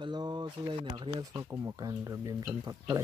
Hello សួស្តីអ្នកគ្រាស្វាគមន៍មកកាន់របៀបចំផាត់ត្រី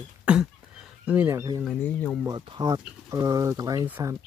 នេះអ្នកគ្រាថ្ងៃនេះខ្ញុំមកថតអឺកន្លែងសัตว์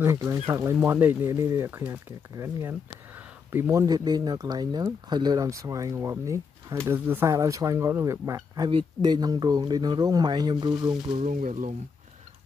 នេះកន្លែងសัตว์កន្លែងមន់ដេកនេះនេះអ្នកគ្រាគេគ្រាញ៉ាំពីមុនវាដេកនៅកន្លែងហ្នឹងហើយលើដើមស្វាយងាប់នេះហើយដោយសារដើមស្វាយងាប់នោះវាបាក់ហើយវាដេកក្នុងរោងដេកក្នុងរោងម៉ែខ្ញុំរូរោងព្រោះរោងវាលំ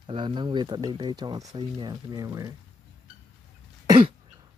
ឥឡូវហ្នឹងវាតែដេកលេចង់អត់ស្អីអ្នកគ្រាវិញ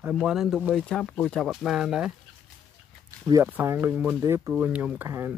ហើយមន់ហ្នឹងទោះបីចាប់ក៏ចាប់អត់បានដែរ វាអត់សាងដូចមុនទេព្រោះខ្ញុំខាន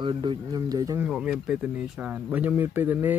អឺដូចខ្ញុំនិយាយចឹងខ្ញុំមានពេតនីច្រើនបើខ្ញុំមានពេតនី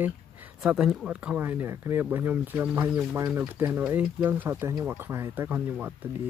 សត្វតែខ្ញុំអត់ខ្វាយនេះគ្នាបើខ្ញុំចាំឲ្យខ្ញុំបាននៅផ្ទះនៅអីចឹងសត្វតែខ្ញុំអត់ខ្វាយតែគាត់ខ្ញុំអត់ទៅឌី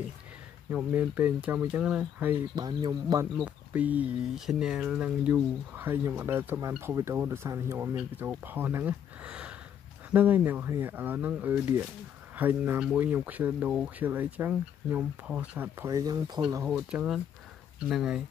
ខ្ញុំមានពេលចាំអញ្ចឹងណាហើយបានខ្ញុំបាត់មុខពី channel នឹងយូរហើយខ្ញុំអត់ដែលទៅបានផុសវីដេអូដោយសារខ្ញុំអត់មានវីដេអូផុសហ្នឹងហ្នឹងហើយអ្នកគ្នាឥឡូវហ្នឹងអឺឌីហើយណាមួយខ្ញុំខ្ជិលដូរខ្ជិលអីចឹងខ្ញុំផុសសត្វផុសអីចឹងផុសរហូតចឹងណា ហ្នឹងហើយ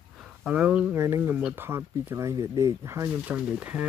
ឥឡូវថ្ងៃនេះខ្ញុំមកថតពីកន្លែងវាដេកហើយខ្ញុំចង់និយាយថា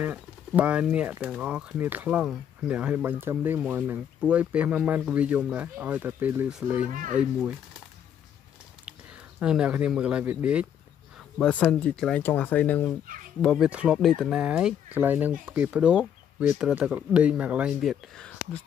បើអ្នកទាំងអស់គ្នាថ្លង់អ្នកឲ្យបាញ់ចាំទេមកនឹងពួយពេលមួយម៉ានក៏វាយំដែរឲ្យតែពេលលឺសលេងអីមួយអ្នកគ្នាមើលកន្លែងវាដេកបើសិនជាកន្លែងចង់អាស័យនឹងបើវាធ្លាប់ដេកតាណាហើយកន្លែងនឹងគេបដូរវាត្រូវតែដេកមកកន្លែងទៀត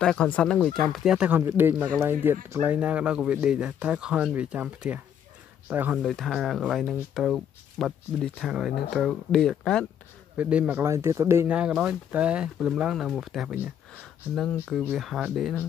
តែខនសិនហ្នឹងវាចាំផ្ទះតែខនវាដេកមកកន្លែងទៀតកន្លែងណាក៏ដោយក៏វាដេកដែរតែខនវាចាំផ្ទះ តែគាត់ដូចថាកន្លែងហ្នឹងត្រូវបាត់វិធីថាកន្លែងហ្នឹងត្រូវដេកអាកាត់វាដេកមកកន្លែងទៀតទៅដេកណាក៏ដោយតែព្រលឹមឡើងនៅមកផ្ទះវិញហ្នឹងគឺវាហាដេកហ្នឹង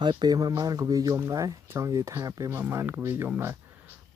ហើយពេលមួយម៉ានក៏វាយំដែរចង់និយាយថាពេលមួយម៉ានក៏វាយំដែរ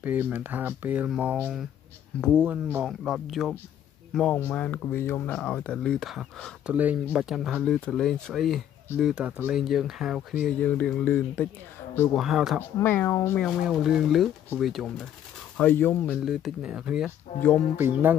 ពេលមិនថាពេលម៉ោង9ម៉ោង10យប់ម៉ោងម៉ានក៏វាយំដែរឲ្យតែលឺថាតលេងបាច់ចាំថាលឺតលេងស្អី លឺតែតលេងយើងហៅគ្នាយើងរៀងលឺបន្តិចឬក៏ហៅថាម៉ែវម៉ែវម៉ែវលឿងលឺក៏វាយំដែរហើយយំមិនលឺតិចអ្នកគ្នាយំពីនឹង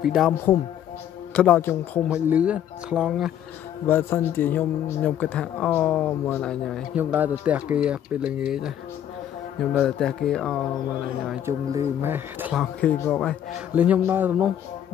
ពីដើមភូមិទៅដល់ចុងភូមិឲ្យលឺឆ្លងបើសិនជាខ្ញុំខ្ញុំគិតថាអូមកអញហើយខ្ញុំដើរទៅផ្ទះគេពេលល្ងាចខ្ញុំដើរទៅផ្ទះគេអូមកអញហើយជុំលឺម៉ែឆ្លងគេងប់ហើយលេខ្ញុំដើរទៅនោះ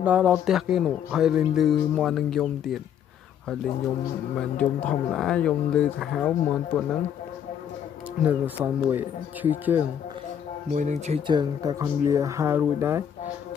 ដល់ដល់ផ្ទះគេនោះហើយលេលឺមកនឹងយំទៀត ហើយលេខ្ញុំមិនយំធម្មតាយំលឺទៅហៅមកពួកហ្នឹងនៅសល់មួយឈឺជើងមួយនឹងឈឺជើងតែខនវាហារួចដែរ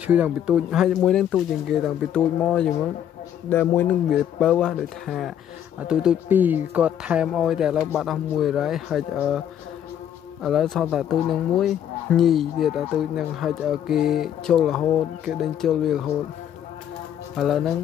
ឈឺតាំងពីទូចហើយមួយនឹងទូចជាងគេតាំងពីទូចមកយ៉ាងមកដែលមួយនឹងវាបើដូចថាទូចទូចពីរគាត់ថែមអោយតែឥឡូវបាត់អស់មួយហើយហើយអឺឥឡូវសល់តែទូចនឹងមួយញីទៀតតែទូចនឹងហើយគេជុលរហូតគេដេញជុលវារហូតឥឡូវហ្នឹង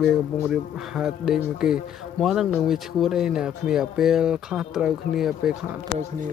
វាកំពុងរៀបហាត់ដេញមួយគេមកហ្នឹងនឹងវាឈួតអីណាគ្នាពេលខ្លះត្រូវគ្នាពេលខ្លះត្រូវគ្នា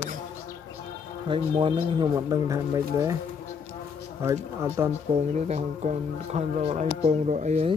ហើយមកហ្នឹងខ្ញុំអត់ដឹងថាម៉េចដែរហើយអត់តាន់ពងទេតែខ្ញុំកូនខនរកអីពងរកអីហី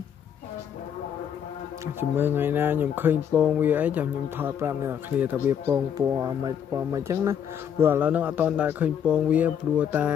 ជំរឿថ្ងៃណាខ្ញុំឃើញពងវាអីចាំខ្ញុំថតប្រាប់អ្នកគ្នាថាវាពងពណ៌អាម៉េចពណ៌ម៉េចចឹងណាព្រោះឥឡូវហ្នឹងអត់តាន់ដែរឃើញពងវាព្រោះតែ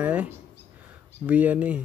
វានេះ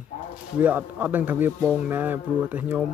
វាអត់អត់ដឹងថាវាពងណាព្រោះតែខ្ញុំ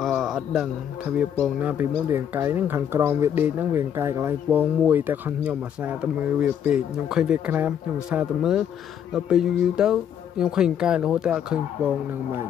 អឺអត់ដឹងថាវាពងណាពីមុនវាកាយហ្នឹងខាងក្រោមវាដេកហ្នឹងវាកាយកន្លែងពងមួយតែខ្ញុំអាសាទៅមើលវាពេកខ្ញុំឃើញវាក្រាមខ្ញុំអាសាទៅមើលដល់ពេលយូរយូរទៅខ្ញុំឃើញកាយរហូតតែអត់ឃើញពងហ្នឹងមិន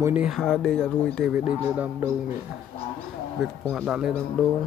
មួយនេះហើដេកអត់រួយទេវាដេកលើដើមដូងនេះវាកំពុងដាក់លើដើមដូង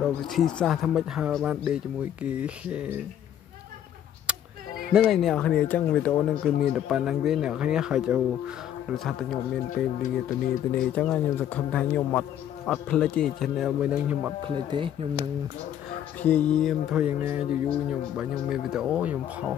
ដល់វិធីសាស្ត្រថាម៉េចហើបានដេកជាមួយគេ នឹងឯអ្នកគ្នាអញ្ចឹងវីដេអូហ្នឹងគឺមានតែប៉ុណ្្នឹងទេអ្នកគ្នាហើយចូលឬថាតែខ្ញុំមានពេលវេលាទៅនេះទៅនេះអញ្ចឹងខ្ញុំសង្ឃឹមថាខ្ញុំអត់អត់ផ្លេចទេ channel មួយហ្នឹងខ្ញុំអត់ផ្លេចទេខ្ញុំនឹងព្យាយាមធ្វើយ៉ាងណាយូរយូរខ្ញុំបើខ្ញុំមានវីដេអូខ្ញុំផុស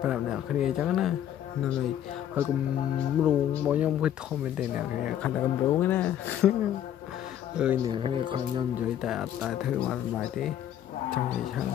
ប្រាប់អ្នកគ្នាអញ្ចឹងណាហ្នឹងហើយហើយគំរូរបស់ខ្ញុំវាធំមែនទេអ្នកគ្នាខណៈគំរូណាអើយអ្នកគ្នាខ្ញុំនិយាយតែអត់តែធ្វើបានបាយទេចង់និយាយចឹង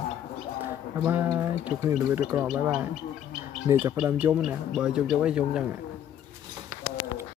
បាយបាយជួបគ្នានៅវីដេអូក្រោយបាយបាយនេះចាប់ផ្ដើមយំណាបើជប់ជប់អីយំចឹង